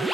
음,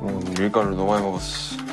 어, 밀가루 너무 많이 먹었어.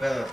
네.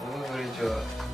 너무 그리 좋아.